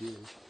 do.